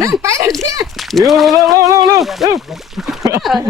นั่งไปเลยสิเร็วเร็วเร็วเร็วเร็วเร็ว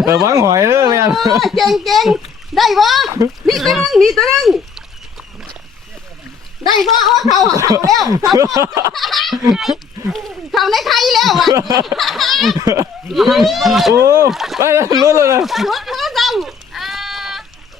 ระวังหอยเด้อแม่นโอ้ยเก่งเก่งได้บ่นี่ตัวหนึงนี่ตัวหนึงได้บ่โอ้เขาเขาแล้วเขาเขาในไทยแล้วอะโอ้ไปแล้วลุ้นเลยนะรถมือจัง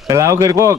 แต่เราขึ้นโคก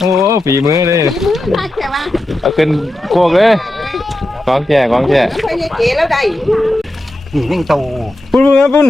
โอ้ฝีมือเลยมือทักแค่ว่าเอาขึ้นโคกเลย กองแก่กองแก่ไปเนี่ยเก๋แล้วได้นี่นิ่งโตปุ้นปุ้นครับปุ้น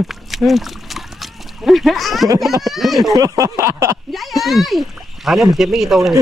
ยายเอ้ยอันนี้มันเจ็บไม่กี่โตเลย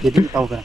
เจ็บไม่กี่โตกัน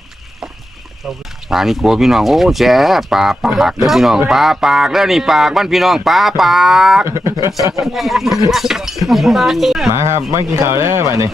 ปลานี่กลัวพี่น้อง โอ้แจ๊ปลาปากเด้อพี่น้องปลาปากแล้วนี่ปากมันพี่น้องปลาปากมาครับมากินข้าวได้ป่ะนี่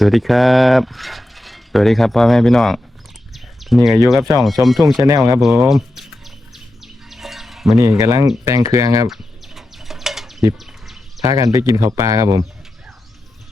สวัสดีครับ สวัสดีครับพ่อแม่พี่น้อง นี่ก็อยู่กับช่องชมทุ่งชาแนลครับผมมื่อนี้กำลังแต่งเครื่องครับหยิบพากันไปกินข้าวปลาครับผม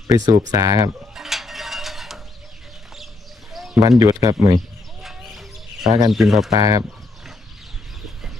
ไปสูบสาครับ วันหยุดครับมือนี้พากันกินข้าวปลาครับ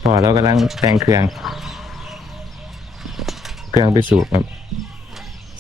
พอเรากำลังแต่งเครื่อง เครื่องไปสูบครับ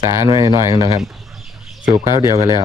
สาหน่อยหน่อยนะครับ สูบข้าวเดียวกันแล้ว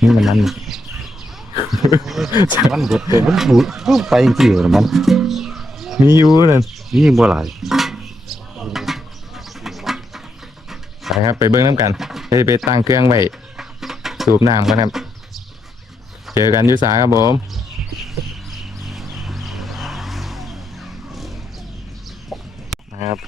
นี่มันนั่นมันเบิดเกินมันหมุนไปจริงๆมัน มีอยู่นั่นนี่บ่หลายไปครับไปเบิ้งน้ำกันไปไปตั้งเครื่องไว้ สูบน้ำกันครับ เจอกันอยุสาครับผม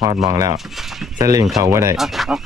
นะครับพอดมองแล้วจะเล่งเขาว่าได้อะอะ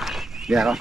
แบกแล้ว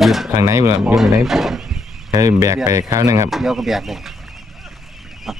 อยู่ข้างในเมืองอยู่ข้างในให้แบกไปข้าวหนึงครับ เดียวก็แบกเลยอะ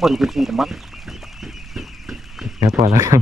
คนเป็นทีมันครับพอแล้วครับ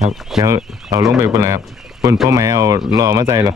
ครับเดี๋ยวเอาลงไปปุ่นนะครับปุ่นพ่อไม้เอารอมาใจเหรอ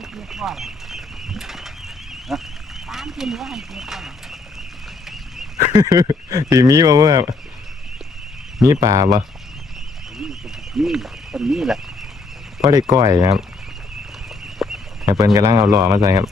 สีมีบ่เมื่อครับมีป่าบ่ นี่คนนี้แหละพอได้ก้อยครับแอปเปิลกำลังเอาหล่อมาใส่ครับ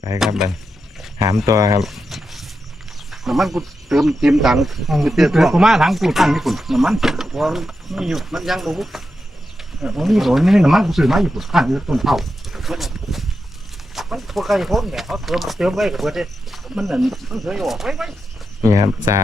ไปครับไปหามตัวครับน้ำมันกูเติมเต็มถังกูเติมตัวกูมาถังกูตั้งนี่คุณน้ำมันวางนี่อยู่มันยังบ่เออนี่โหนี่น้ำมันกูซื้อมาอยู่คุณข้างอยู่ต้นเผามันพวกใครพ้นเนี่ยเขาเติมเติมไว้กับเบิดเด้มันนั่นมันเคยออกไว้ไว้นี่ครับจ่า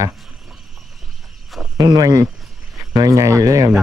หน่วยหน่วยใหญ่อยู่ได้ครับนี่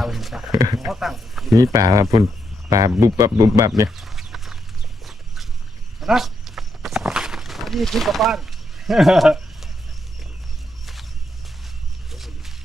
เขาตั้งมีป่าครับพุ่นป่าบุบบับบุบบับเนี่ยนะนี่คือกลับบ้าน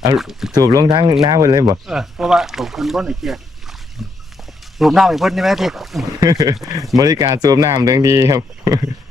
เอาสูบลงทั้งน้ำไปเลยบ่เออเพราะว่าผมคนบ้านไอ้เกียสูบน้ำไอ้เพิ่นนี่ไหมที่ บริการสูบน้ำเรื่องดีครับ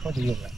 ก็ดีอยู่แหละ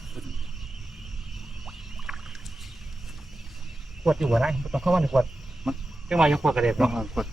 ขวดอยู่หัวได้ต้องเข้ามาในขวด มันเรื่องมาอยู่ขวดกระเด็บเนาะขวด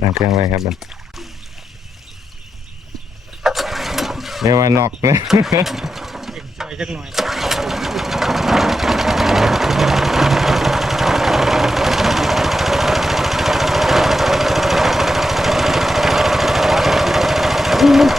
ดังเครื่องไว้ครับมันเรียกว่านอกนะช่วยจักหน่อย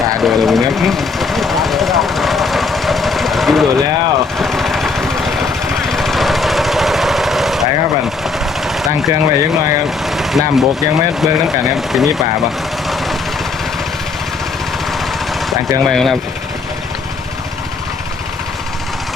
ตาโดนเลยครับโดนแล้ว ไปครับมัน ตั้งเครื่องไว้ยังน้อยครับน้ำบกยังไม่เบิ่งน้ำกันครับทีนี้ป่าปะตั้งเครื่องไว้ครับ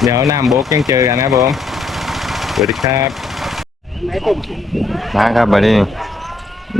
เดี๋ยวน้ำบกยังเจอกันครับผมสวัสดีครับมาครับบัดนี้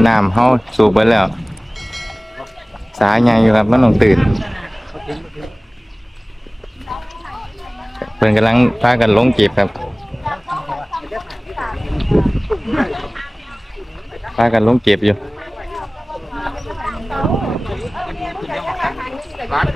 น้ำเฮาสูบไปแล้ว สายใหญ่อยู่ครับมันต้องตื่นเพื่อนกำลังพากันลงเก็บครับ พากันลงเก็บอยู่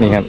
นี่ครับ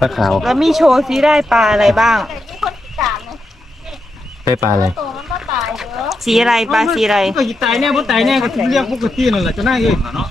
ปลาขาวแล้วมีโชว์ซิได้ปลาอะไรบ้าง ได้ปลาอะไร สีอะไรปลาสีอะไรก็ตายแน่บ่ตายแน่ก็เรียกปกตินั่นแหละจะน่าเองเนาะ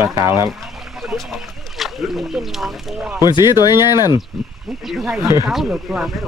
ปลาขาวครับคุณสีตัวยังไงนั่น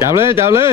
จับเลยจับเลย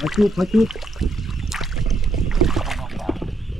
มาชุบมาชุบ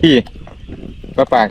พี่ปลาปาก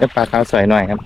ก็ปลาขาวสวยหน่อยครับ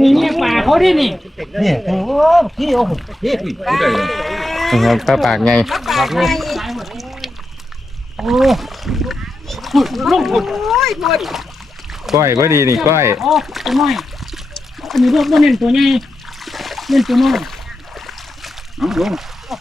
นี่เนี่ยป่าเขาดินี่นี่โอ้พี่โอ้พี่นะครับปลาปากไงลงหุ่น ก้อยก็ดีนี่ก้อยโอ้ตัวน้อยอันนี้บ่เน้นตัวใหญ่เน้นตัวน้อย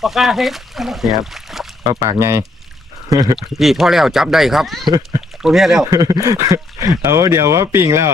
ปากกาเฮ็ดนี่ครับปลาปากไงพี่พ่อแล้วจับได้ครับตัวนี้แล้วเอาเดี๋ยวว่าปิ่งแล้ว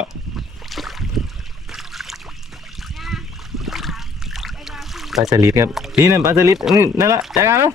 ปลาสลิดครับนี่นั่นปลาสลิดนี่นั่นละจัดการแล้ว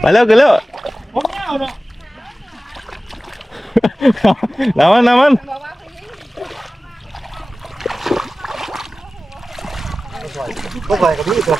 ไปแล้วกันแล้วผมยาวเนาะ น้ำมันน้ำมันก็ใส่กับนี่ตัว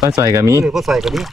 ปลาสวยกับมีหรือก็ใส่กับนี่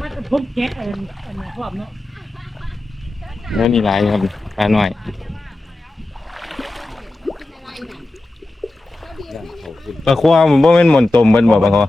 มันจะทุบแกะอันอันนี้ครอบเนาะแล้วนี่ลายครับปลาหน่อยปลาความันบ่แม่นหม่นตมเบิ่นบ่ปลาควา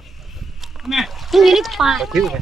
แม่คิ้วไหม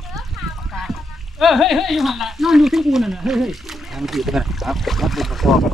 เออเฮ้ยเฮ้ยอยู่หันละนอนอยู่ที่กูนั่นน่ะเฮ้ยเฮ้ยทำคิ้วกันครับมันเป็นกระสอบกัน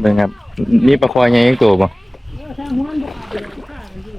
เบิ่งครับมีปลาคอีกตัวบ่ทางหัวมันบ่ขาดเลยฆ่ากันอยู่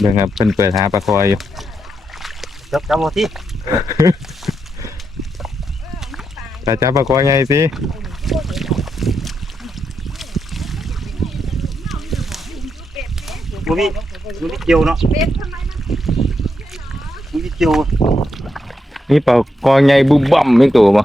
เบิ่งครับเพิ่นเปิดหาปลาควาอยู่จับจับมาที่ ตาจับปลาควาใหญ่สิ มันมีมันมีเจียวเนาะมันมีเจียวมีปลาควาใหญ่บุบบั่มอีกตัวบ่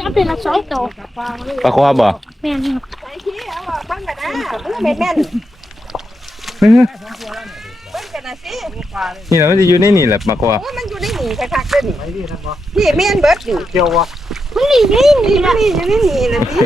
จับเป็นละสองตัวปลาควาบ่แม่นครับแม่นแม่นเฮ้ยเบิ่งกันนะสินี่แหละมันจะอยู่ในนี่แหละปลาควาโอ้ยมันอยู่ในหนีคักๆเด้อนี่พี่แม่นเบิดนี่เจียววะมันนี่นี่นี่มันนี่อยู่ในหนีนั่นสิ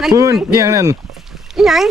นั่นพูนเอียงนั่นอีหยัง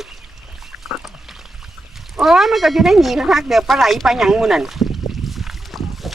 โอ้ยมันก็อยู่ในหนีคักๆเดี๋ยวปลาไหลปลาหยังหมู่นั่น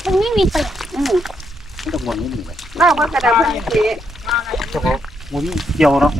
ตรงนี้มีตัวอือมันต้องวนนี่นี่เลยเล่าว่ากระดาษเพิ่นสิเจ้าของมันมีเจียวเนาะ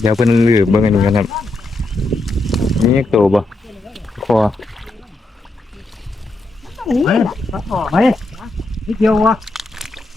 เดี๋ยวเพิ่นลืบเบิ่งอันนี้กันครับมีอีกตัวบ่ควาเฮ้ยไปนี่เจียววะเ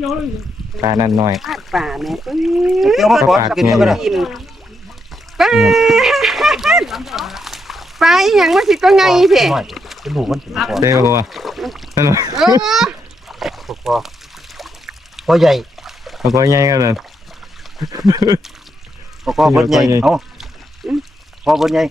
ดี๋ยวเลยปลานั่นน้อยอาดป่าแม่ปึ้เจียวมาก่อนกินเจียวกันนะกินปลา ปลาอีหยังมันสิตัวไงเพ่เป็นหมูมันเด้ปลาควานั่นน่ะเออพอพอใหญ่ปลาควาใหญ่กันนั่นพอพอบดใหญ่เอาพอบดใหญ่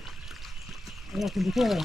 เอาคุณไปช่วยเลย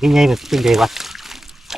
กินใหญ่แบบเป็นใหญ่วะ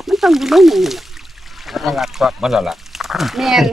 มันต้องอยู่ในหนีมันรักก็มันละล่ะแม่น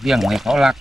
เลี้ยงให้เขารัก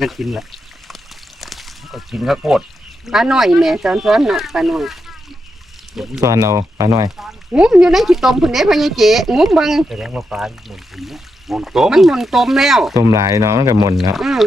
มันกินแหละก็กินข้าวโพดปลาหน่อยแม่สอนสอนเนาะปลาหน่อยตอนเอาปลาน้อยงุ้มอยู่ในขี้ตมพุ่นเด้พ่อใหญ่เจ๋งุ้มเบิ่งแสดงว่าฟ้าหมุนกินหมุนต้มมันหมุนตมแล้วต้มหลายเนาะมันก็หม่นแล้วอืม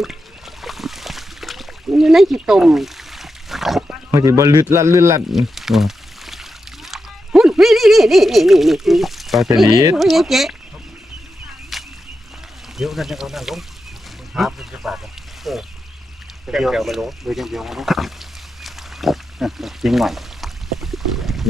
มันอยู่ในขี้ตมมันสิบ่ลึดลัดลึดลัดอ๋อพุ่นนี่นี่นี่นี่นี่นี่นี่ปลาสลิดพ่อใหญ่เจ๋เดี๋ยวนั่นจะเอานั่นลง ครับเป็นจะบาดเดียวมาลงเดียวเดียวมาลงจริงหน่อย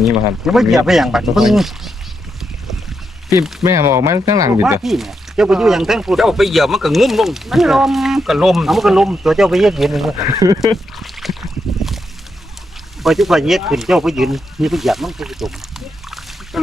นี่มาครับยังไม่เหยียบไปอย่างบัดมึงพี่แม่บอกมาข้างหลังดิว่าจ้ะพี่เนี่ยเจ้าไปอยู่อย่างแท่งพูดเจ้าไปเหยียบมันก็งุ้มลงมันลมก็ลมเอามันก็ลมตัวเจ้าไปเย็ดยืนเลยพอจุกไปเย็ดขึ้นเจ้าไปยืนนี่ไปเหยียบมันไปจมกระ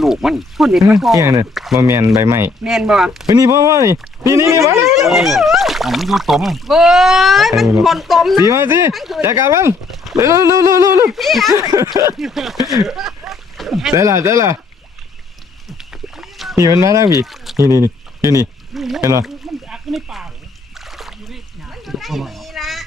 ลูกมันพุ่นนี่เฮ้ยพ่อเอียงเนี่ยมาเมียนใบไม้แม่นบ่เฮ้ยนี่พ่อพ่อนี่นี่นี่นี่มาอะมันอยู่ตมเบ้ยมันหมนตมสีนะมาสิจัดการมันเร็วเร็วเร็วเร็วเร็วเสร็จละเสร็จละนี่มันมาแล้วพี่นี่นี่นี่อยู่นี่เห็นไหมมันอักในป่า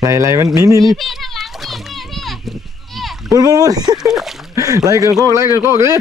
ไล่ไล่มันนี่นี่นี่ปุ่นปุ่นปุ่นไล่เกินโคกไล่เกินโคกเลย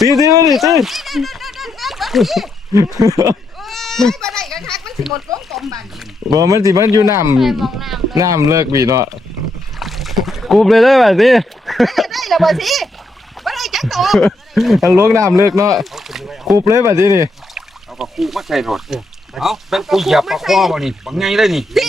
ตีตีมาดิตีบ่ได้กันคักมันสิหมดลงตมบัดบอกมันสิมันอยู่น้มองำน้ำน้ำเลิกบีเนาะกูบเลยได้แบบนี้ได้แล้วบ่สิบ่ได้จักโตมันลงน้ำเลิกเนาะกูบเลยแบบนี้นี่เอาก็คู่มาใส่รถเอาเป็นกูเหยียบปลาคอบ่นี่บังไงเลยนี่สิ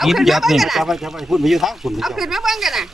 เอาเอาขึ้นมาเบิ่งกันจัน่ะบไปจับไปพูดไปอยู่ทางคุณเอาขึ้นมาเบิ่งกันน่ะ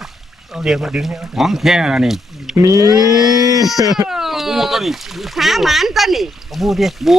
เอาเดียวมาดึงเนี่ยของแค่ละนี่นี่บูตัวนี้หาหมานตัวนี่เอาพูดดิบู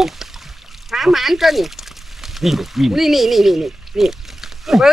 หาหมานตัวนี่นี่นี่นี่นี่นี่นี่นี่เบ้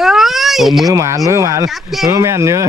ยโอ้มือหมานมือหมานมือแม่นเยอะ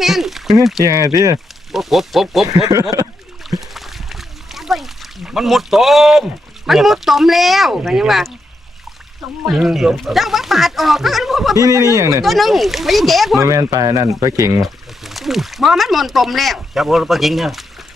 แม่นยังไงที่กบกบกบกบกบกบมันหมดตมมันมุดตมแล้วกันยังว่าสมบัติ เจ้าว่าปาดออกก็มันบ่นี่นี่นี่อย่างเนี่ยตัวหนึงไม่เจ๊พวมืกอแม่นไปนั่นไปเก่งบ่มันหมนตมแล้ว จับเอาปลาจิงเนี่ย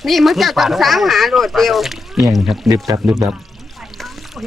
นี่มันจะต้องสาวหาโดดเดียวอย่างครับดึบดับดึบดับ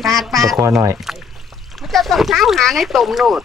ปาดปาตะดคอหน่อยมันจะต้องสาวหาในตมโนด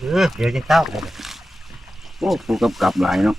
เออเดี๋ยวจะเต้าโอ้กูกับกับหลายเนาะ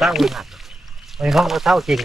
เต้าหักไอ้น้องเต้าจริง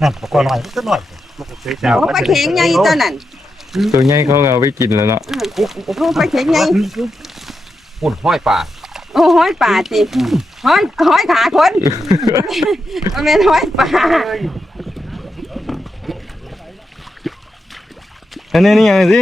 นั่นก็หน่อยก็หน่อย โอ้ไปเข็งไงตัวนั้นตัวใหญ่เขาเอาไปกินแล้วเนาะโอ้ไปเข็งไงพุ่นห้อยป่าโอ้ห้อยป่าสิห้อยห้อยขาคนมันเป็นห้อยป่าอันนี้นี่อย่างสิ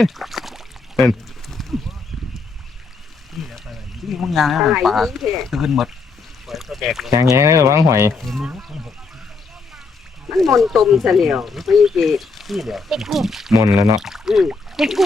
มึงยังตายป่านี่แท้ตื่นหมดแข็งแข็งเลยบางหอย มันหมนตมซะแล้วไม่เจ๊ติดกุ้งหมนแล้วเนาะอืมติดกู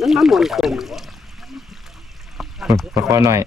มันมาหมนตมตะคอหน่อย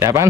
จับมัน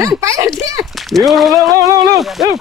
นั่งไปเลยสิเร็วเร็วเร็วเร็วเร็วเร็ว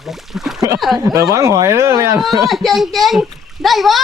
เออบางหอยเลยแม่นโอ้เก่งเก่งได้บ่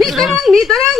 นี่ตัวนึงนี่ตัวนึง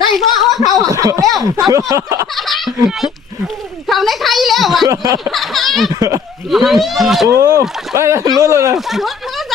ได้บ่โอ้เขาเขาแล้วเขาเขาในไข่แล้วอะโอ้ไปแล้วลุ้นเลยนะรถมือด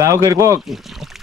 เราขึ้นโคก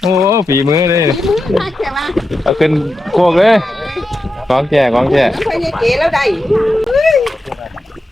โอ้ฝีมือเลยำมือทักแค่ว่าเอาขึ้นโคกเลยกองแก่กองแก่ไปเนี่ยเก๋แล้วได้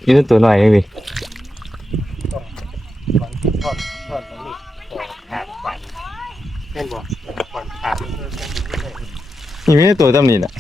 ยืนตัวหน่อยเองดิเห็นบ่ก่อนขาด นี่ไม่ได้ตัวตำหนิน่ะ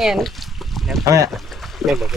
เห็นเอาแม่เล่นเลย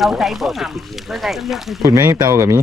เราใส่พวกหำไม่ใส่ฝุ่นแม่งเตากับมี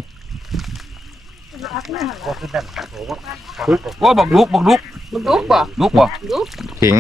โอ้บักลุกบักลุกมึงลุกบ่ลุกบ่เข็ง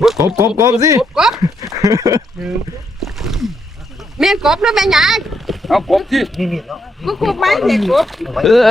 กบกบกบสิกบแม่กบหรือแม่หยางเอากบที่นี่มีเนาะกูกบไม้เห็นกบเออ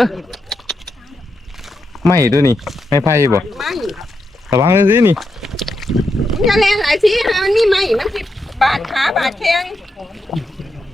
ไม่ด้วยนี่ไม่ไพ่บ่ไม้ระวังเลยสินี่อย่าแรงหลายสิหามันมีไม้มันสิบาดขาบาดแข้ง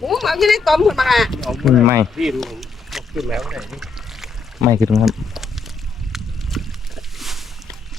หูเอาอยู่ในตมพุ่นมาอืมไม่พี่รู้ขึ้นแล้วไหนไม่คือตรงนั้น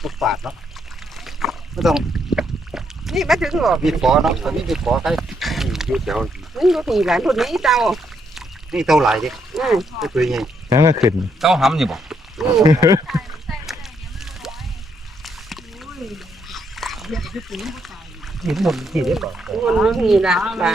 ก็ฝาดเนาะไม่ต้อง นี่มาถึงบ่มีขอเนาะตอนนี้มีขอใครอยู่แถวมันอยู่ที่หลานพุ่นนี้เจ้านี่เท่าไหร่ดิอืมตัวใหญ่แล้วก็ขึ้นเต้าหำนี่บ่อืมหินหมุนหินได้ป่ะมันนี่ละปลา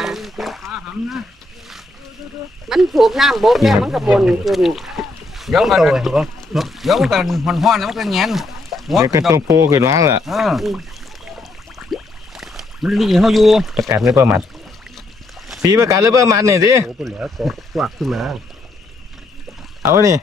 มันถูกน้ำบกแล้วมันก็บนขึ้นเดี๋ยวมันโตเลยครับเดี๋ยวมันมันห้อนๆแล้วมันก็แงนหัวเดี๋ยวก็ต้องโผล่ขึ้นมาแล้วล่ะเออ มันนี่เขาอยู่ประกาศหรือเปล่ามัดสีประกาศหรือเปล่ามัดนี่สิโอ้ปุ่นแล้วก็กวักขึ้นมาเอานี่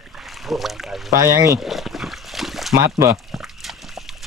ปลายังนี่มัดบ่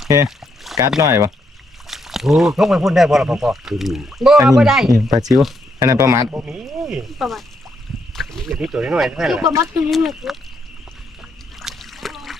เฮ้กัดหน่อยบ่โอ้ยกไปพุ่นได้บ่ล่ะพ่อพ่อบ่อันนี้บ่ได้นี่ปลาชิวอันนั้นปลามัดบ่มีอย่างนี้ตัวน้อยๆเท่านั้นลูแหกละประมัดตัวนี้เนี่ย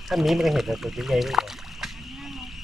ถ้ามีมันก็เห็นตัวใหญ่ๆเลย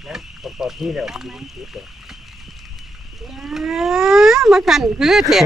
นะตอนที่แล้วอ้า มาขันคือเสีย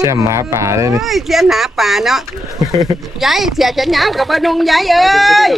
แจ่มหมาป่าเลยนี่ เอ้ยเสียหนาป่าเนาะยายเสียจะหนาวกับบนุงยายเอ้ย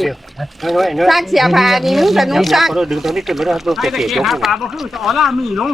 ซากเสียผ้านี่มึงสนุกซากเราดึงตรงนี้ขึ้นมาได้ตัวไอ้เก๋ตะๆเกียยกหาปลาบ่คือจะออล่ามีลง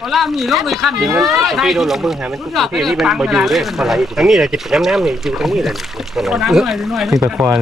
ออล่ามีลงในขั้นดึนี้งมันที่โดนหลงเบิ่งหามันที่นี่มันมาอยู่ด้วยอะไรทั้งนี้เลยจะเป็นน้ำๆนี่อยู่ตรงนี้เลยตัวไหนก็น้ำหน่อยหน่อยนี่ปลาคอน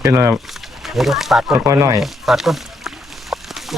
เป็นอะไรเดี๋ยวปัดปลาคอนหน่อยปัดก่อน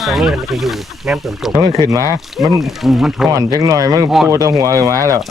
ตรงนี้มันจะอยู่น้ำเติมตกแล้วมันขึ้นมา มันอืมมันห่อนจักหน่อย มันโผล่ตัวหัวขึ้นมาแล้ว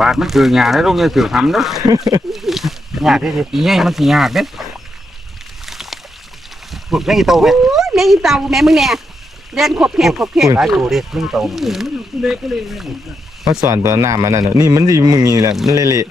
ปากมันถือหยาแล้วลูกเนี่ยถือทำเนาะยากที่สุดอีใหญ่มันสิยากเด้ฝึกยังอีโตไหมโอ้ยแม่อีเต่าแม่มึงเนี่ยเล่นขบเข็บขบเข็บหลายอยู่ตัวดิไม่โตมันสอนตัวหน้ามันนั่นน่ะนี่มันสิมึงนี่แหละมันเละ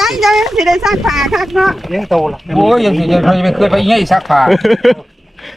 ยายยายสิได้ซากผ้าคักเนาะยังโตละโอ้ยยังสิยังเขาจะไปเคยไปอีใหญ่ซักผ้า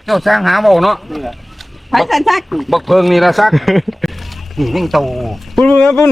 เจ้าสร้างหาเบาเนาะไผสันซักบักเพิงนี่ละซักนี่ยังโตๆปุ้นปุ้นครับปุ้น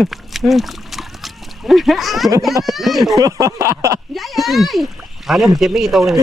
ยายเอ้ยอันนี้มันเจ็บไม่กี่โตเลย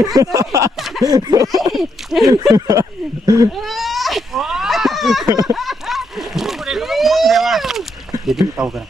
เจ็บไม่กี่โตกัน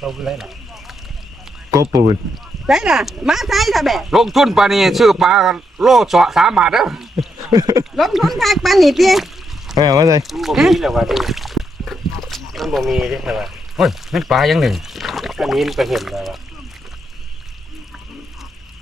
โตกันไรหรอ กบปูนใช่ล่ะ มาใช่ซะแบบลงทุนปลานี่ซื้อปลากันโลสะสามบาทเด้อลงทุนคักปานนี่ติไม่เอามาใส่มันบ่มีแล้วว่ะดิมันบ่มีดิใช่ป่ะโอ้ยเป็นปลายังหนึ่งอันนี้มันก็เห็นแล้วว่ะ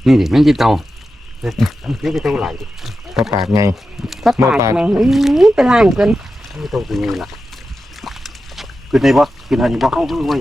นี่ดิแม่นจิเตานี่ก็โตหลายดิปลาปากไงก็บ่ปากปากแม่เอ้ยเป็นล่างเกินนี่โตตัวนี้ล่ะขึ้นได้บ่ขึ้นอันนี้บ่เข้าเพิ่งไว้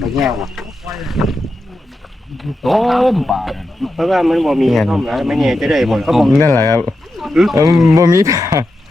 ไปแง่ว่ะ โอ้มปลาเพราะว่ามันบ่มีเข้ามาไม่แง่จะได้บ่เขาบอกนั่นแหละครับเออบ่มีปลา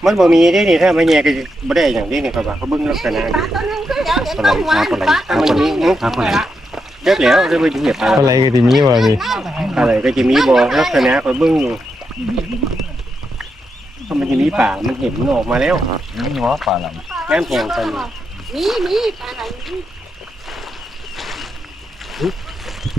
มันบ่มีได้นี่ถ้าไม่แง่ก็บ่ได้อย่างนี้นี่ครับว่าเขาเบิ่งลักษณะปลาตัวนึงคือเดี๋ยวเห็นปลาบ่หัวหาปลาไหลหาปลาไหลหาปลาไหลเด็กแล้วได้ไปเหยียบอะไรอะไรก็ที่มีวะนี่อะไรก็จะมีบ่ลักษณะเขาเบิ่งอยู่ถ้ามันจะมีป่ามันเห็นมันออกมาแล้วนี่หัวปลาไหลน้ำแข็งกันมีมีปลาไหลมี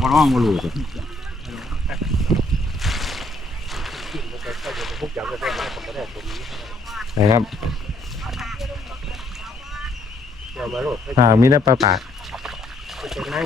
มาร้องมาลูกนะครับอ่ามีแต่ปลาปาก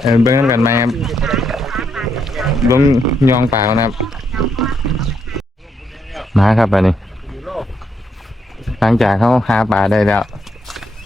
เออเบิ่งกันไหมครับลงยองปากนะครับมาครับอันนี้ หลังจากเขาหาปลาได้แล้ว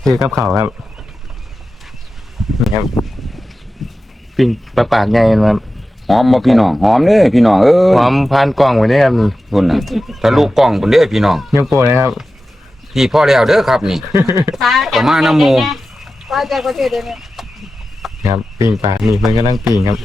คือกับเขาครับนี่ครับ ปิ้งปลาปากใหญ่นะครับหอมบ่พี่น้องหอมเด้อพี่น้องเอ้ยพร้อมพานกล้องไว้ได้ครับนี่พุ่นน่ะทะลุกล้องพุ่นเด้อพี่น้องยกโปรนะครับพี่พ่อแล้วเด้อครับนี่ ประมาณน้ำหมู ปลาจากประเทศใดเนี่ยครับปิ้งปลานี่เพิ่นกำลังปิ้งครับ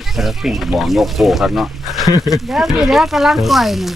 สิ่งบ่ยกโคครับเนาะเดี๋ยวพี่เดี๋ยวกำลังก่อยนี่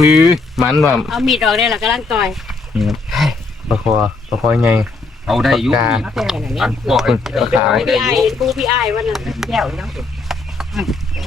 มือมันแบบเอามีดออกได้แล้วกำลังก่อยปลาคอปลาคอไง เอาได้อยู่ปากกาอันพวกไอ้ขายได้พี่อไอ้ยู่ปูพี่ไอ้วันนั้น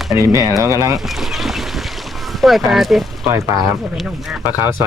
อันนี้แม่แล้วกำลังปล่อยปลาติปล่อยปลาครับปลาขาวใส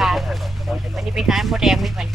ปลาวันนี้ไปหาโมแดงไม่ก่อน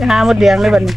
จะหาหมดแดงเลยบัดนี้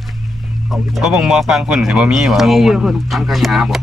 ก็บ่งมอฟังคนสิบ่มีบ่มีอยู่พุ่นทั้งขยะบ่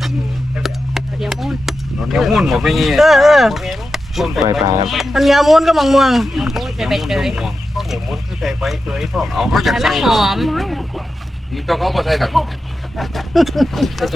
เดี๋ยวมูนเดี๋ยวหุ้นบ่ไปงี้เออเออ ปล่อยปลาครับอันยามูนก็มังม่วงมูนจะไปเลยข้าวเหนียวมุนคือใส่ไว้เคยพ่อเอาเขาอยากให้มัใส่นหอมนี่ตัวเขาบ่ใส่กัน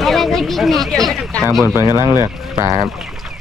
อะไรก็ยิ่งแน่เดี๋ยวไม่ต้องการทางบนเพิ่นกำลังเลือกปลาครับ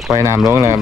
ปล่อยน้ำลงแล้วครับ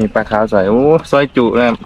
มีปลาขาวใสโอ้ซอยจุนะครับ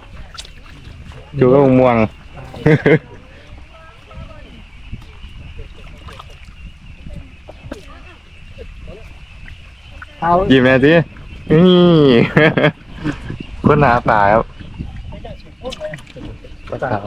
จูก็ม่วงเอายิ้มแม่สินี่ คนหาป่าครับประกาศ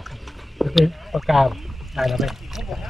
ประกาศใช่แล้วไหม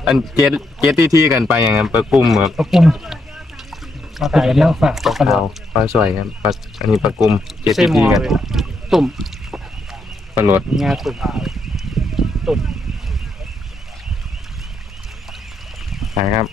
อันเกตเกตที่ที่กันไปอย่างนั้นปลากุ้มครับประกุม มาถ่ายเรื่องฝากปลาขาวปลาสวยครับปลาอันนี้ปลากุมเกตที่ที่กันตุ่มปลาโหลดงาตุ่มใช่ครับ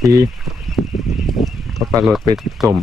ที่ก็ปลาโหลดไปต้ม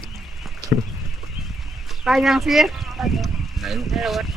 ไปยังสิ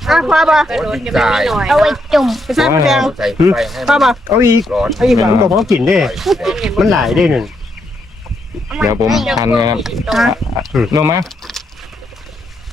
อะพอป่ะโอ้ยจ่ายเอาไว้จุ่มไปใส่แดงใส่ไฟให้พอป่ะเอาอีกร้อนไอ้หลังบอกว่ากินได้ มันหลายได้หนึ่งเดี๋ยวผมหั่นนะครับนมมะ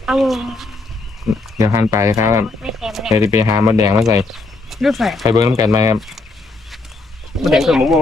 เอาเดี๋ยวหั่นไปครับไม่เค็มเดี๋ยวจะไปหามดแดงมาใส่ด้วยไฟไปเบิ้งน้ำกันไหมครับมันแดงสมมติว่า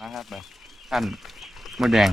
มาครับไปหั่นมดแดง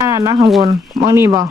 อ่านะข้างบนมองนี่บ่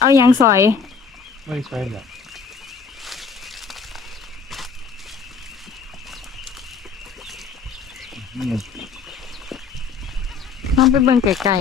เอาหยังสอย ไม่ใช่เหรอน้องไปเบิ่งไก่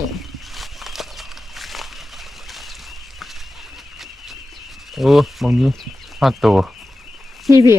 โอ้มองนี้ทอดตัวๆพี่พี่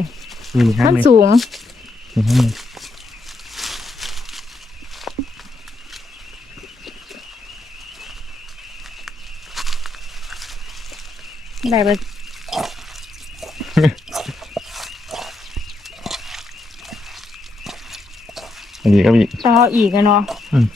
มีห้างมันหนึ่งสูง มีห้างหนึ่ง ได้ไปอันนี้ก็มี ต่ออีกอะเนาะอืม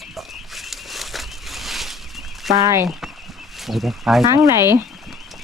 ไปโอ้ยไปทางไหน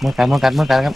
มดกันมดกันมดกันครับ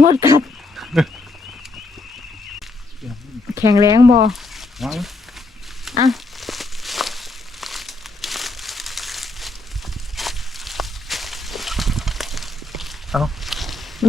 หมดกัดแข็งแรงบ่อะ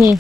นี่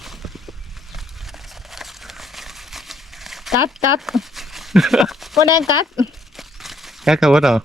กัดกัดก็แดงกัดแค่กระวดเหรอ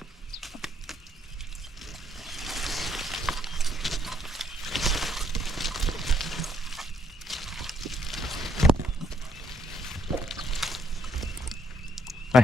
ไป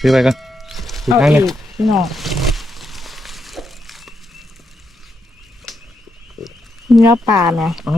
ซื้อไปก่อนอีกเอาครั้งหอีนึงกพี่น้องเนื้อปลาเนาะอ๋อ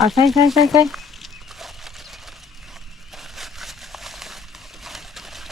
เอาใส่ใส่ใส่ใส่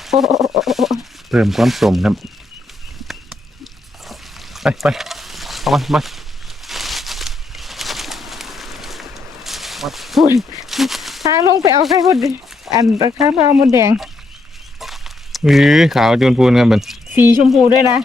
โอ้โอ้โอ้โอ้โอ้เพิ่มความสมครับ ไปไปเอาไปไปฝุ่นทางลงไปเอาไข่หมดดิอันตะข้าวเอาหมดแดงอือขาวจูนพูนครับเบิ่นสีชมพูด้วยนะ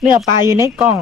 เนื้อปลาอยู่ในกล่อง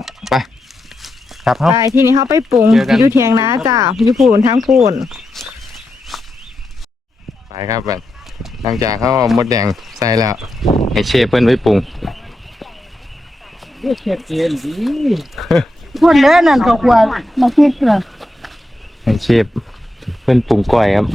ครับเฮา ไปที่นี่เขาไปปรุงเจอกัน อยู่เทียงนะจ้าอยู่พูนทั้งพูนไปครับแบบหลังจากเขาเอามดแดงใส่แล้วให้เชฟเพิ่นไว้ปรุงเรียกเช็ดเย็นดีพูดเลยนั่นก็ควรมาคิดเลยให้เชฟเพิ่นปรุงก้อยครับ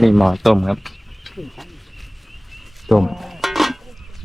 นี่หมอต้มครับ ต้ม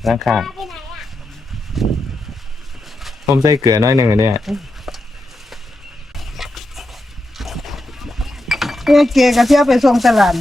ร่างข้าง ต้มใส่เกลือน้อยหนึ่งอันเนี่ยเพื่อเกกระเที่ยวไปส่งตลาด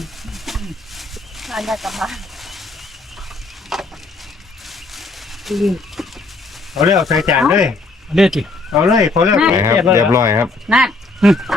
เอาเลยเอาใส่จานเลยเลือดจิเอาเลยพอแล้วไปครับ เรียบร้อยครับนั่น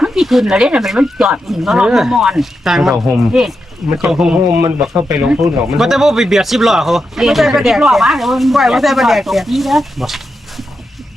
มันที่ขึ้นแล้วเนี่ยทำไมมันจอดหินก็ร้องมอนจานข้าวมันเต้าห่ มนี่มันจะโฮมมันบอกเข้าไปลงทุนของมันมันจะพูดไปเบียดสิบล้อเขาเรียนไปเด็กหล่อมาเดี๋ยวนี่เด้อ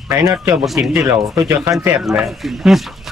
ไหนนัดเจ้าบอกกินที่เราเพื่อจะขั้นแซ่บไหม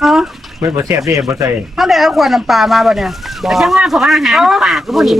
เอ้าไม่บอกแซ่บได้บ่ใส่เขาได้เอาขวดน้ำปลามาบ่เนี่ยแต่ช่างว่าเขาว่าหาปากก็พวกนี้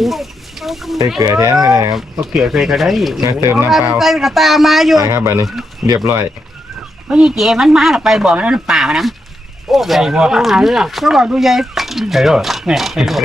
ใส่เกลือแท้งเลยครับเอาเกลือใส่ก็ได้มาเติมน้ำเปล่าใส่กระตามาอยู่ไปครับแบบนี้ เรียบร้อยเพราะนี่เจมันมาเราไปบอกมันน้ำป่านะใส่หมดเขาบอกดูใหญ่ใส่ด้วยแหม่ใส่หมด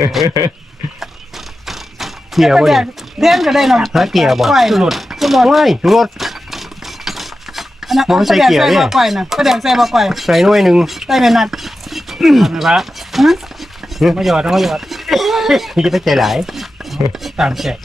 เกลือบ่เนี่ยเล่นก็ได้เนาะฮะเกลือบ่ก้อยหลุดสมองว้ายรสอันนั้นบ่ใส่เกลือเนี่ยใส่บ่ก้อยนะก็แดงใส่บ่ก้อยใส่หน่วยหนึ่งใส่เป็นนัดทำไมปะมาหยอดมาหยอดพี่จะไปใจหลายตามแจก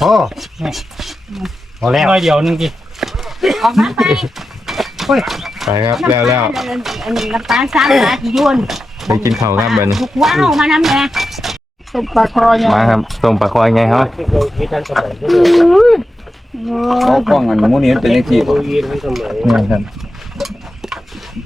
โอ้พอแล้วน้อยเดียวนึงกี่ออกมาไปไปครับแล้วแล้วอันนี้น้ำตาลสามบาทยวนไปกินข้าวครับเบดนลูกว้าวมาน้ำแน่ ตุ่มปลาคอเนี่ยมาครับต้มปลาคอยไงครับเอากล้องอันหมูนี่มันเป็นจังซี่บ่นี่ครับ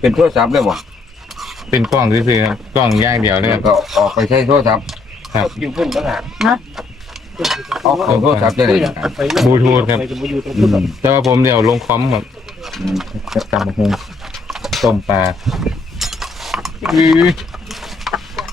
เป็นโทรศัพท์เลยบ่เป็นกล้องซื่อๆครับกล้องอย่างเดียวเลยแล้ควรับก็ออกไปใช้โทรศัพท์ครับ อยู่พุ่นก็หาเอาเข้าโทรศัพท์ได้เลยบลูทูธครับ อืมแต่ว่าผมเดี๋ยวลงคอมครับอืมจะจำคงต้มปลา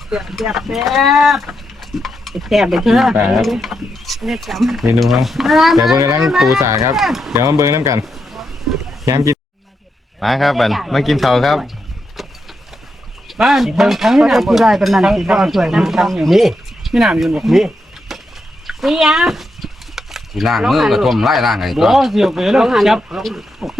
แซ่บเลย เถอะปลาครับเมนูครับเดี๋ยวเบิ้งกำลังปูสาครับ เดี๋ยวมาเบิ้งน้ำกันย้ำกินมาครับบันมากินข้าวครับบ้านทั้งทั้งก็จะกี่ไรเป็นนั่นกี่รอดช่วยนะนี่นี่น้ำอยู่บ่นี่นี่ยาที่ล่างมือก็ท่วมไล่ล่างไอ้บ่บ่เสียวไปแล้วจับ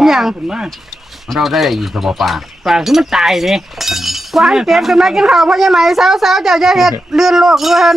อย่างขึ้นมาเราได้อีสมปลาปลาคือมันตายเลยกวานเป็ดขึ้นมากินข้าวพ่อใหญ่ไหมสาวๆเจ้าจะเฮ็ดเลื่อนโลกเลื่อน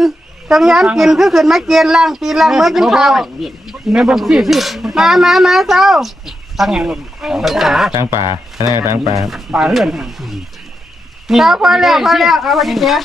จังยามกินคือขึ้นมาเกียนล่างตีล่างเมื่อกินข้าวแม่บอกสิสิมามามาเช้าตั้งอย่างลงภาษาตั้งปลาอันนี้ตั้งปลาครับปลาเลื่อนเช้าพอแล้วพอแล้วเอาไปกินเถอะ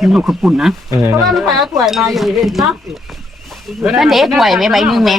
อยู่ขปุ่นนะเออเพราะว่านั่นมันไปเอาถ้วยมาอยู่เนาะนั่นเด็ดไหวไหมใบหนึ่งแม่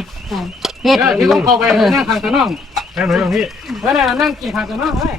เฮ็ดที่ต้องเข้าไปนั่งข้างตัวน้องแค่ไหนตรงนี้แล้วนั่งกินข้างตัวน้องเฮ้ย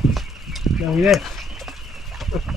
ตรงนี้เลย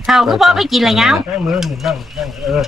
เขาคือพ่อไปกินอะไรเงาแค่มือหนึ่งนั่งนั่งเออ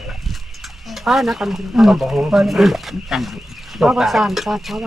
พ่อนะกันตบหูพ่อประสานพ่อพ่อ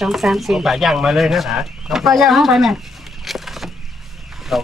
สองสามสี่ป่าย่างมาเลยนะสาพอย่างเข้าไปแม่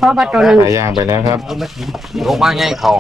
พ่อประตูหนึ่งปลาย่างไปแล้วครับมากินลงมาใหญ่เขา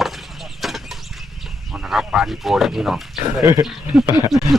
เอานะครับปลานิโกเลยพี่น้อง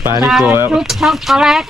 ปลานิโกครับชุบช็อกโกแลต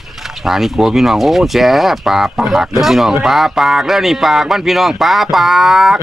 ปลานิโกพี่น้องโอ้แจ๋ปลาปากเด้อพี่น้องปลาปากแล้วนี่ปากมันพี่น้องปลาปาก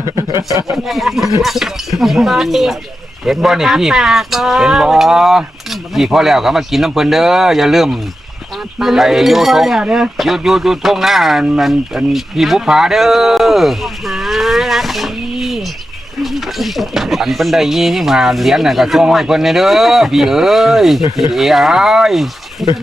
เห็นบ่นี่พี่ปากบ่เห็นบ่พี่พอแล้วก็มากินน้ำเพิ่นเด้ออย่าลืมไปอยู่พทองแล้วเด้ออยู่อยู่อยู่ทงหน้ามันมันพี่บุพผาเด้อหาลัดดีอันเพิ่นได้ยี่ที่มาเหรียญน่ะก็ส่งให้เพิ่นเด้อพี่เอ้ยพี่เอ้ย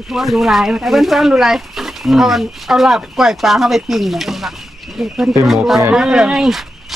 ทั่วดูลายให้เพื่อนๆดูไรอืมเอาอันเอาลาบก้อยปลาเข้าไปปิ้งเนี่ยเป็นหมกเนี่ย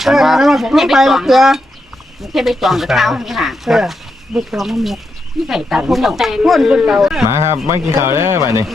เออแล้วมันลงไปมะเขือ แค่ไปจองกับเขานี่ค่ะเออบุกตัวมันหมกที่ใส่ตาผพุ่มงแต่งพ่นพ่นเก่ามาครับมากินข้าวได้อบัดนี้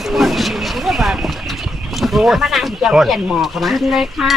มานั่งเจ้าเปลี่ยนหมอเขามาเลยค่ะ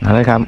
เอาเลยครับ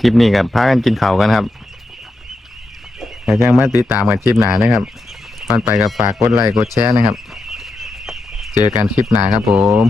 คลิปนี้กับพากันกินข้าวกันครับแต่ยังมาติดตามกันคลิปหน้านะครับก่อนไปกับฝากกดไลค์กดแชร์นะครับ เจอกันคลิปหน้าครับผม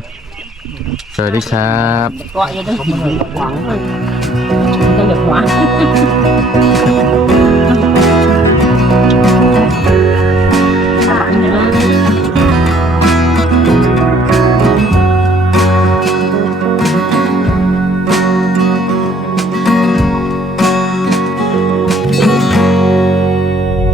สวัสดีครับ ก็ยังต้องกินหวังก็อย่าหวัง